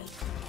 team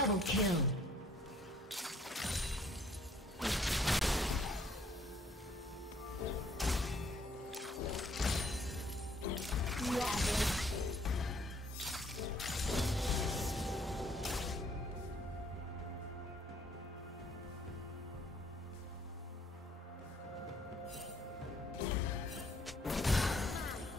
double kill.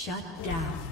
Shut down.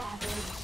Ravage.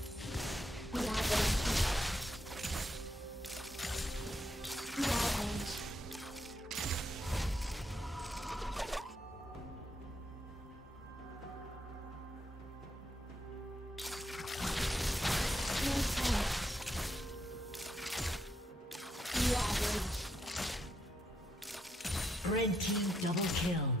Double kill.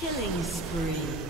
Killing spree.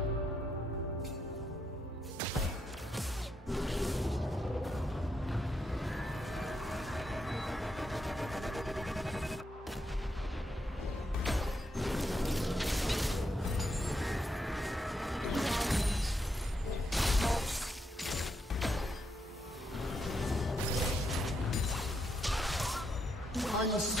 todos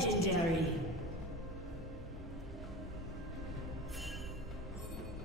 Legendary.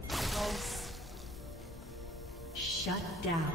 False. Shut down.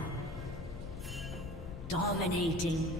Dominating.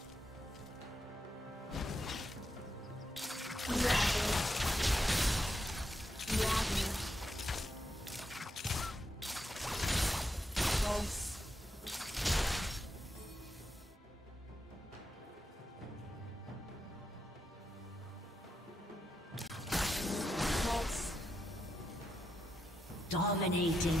Dominating.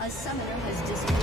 A summoner has disconnected.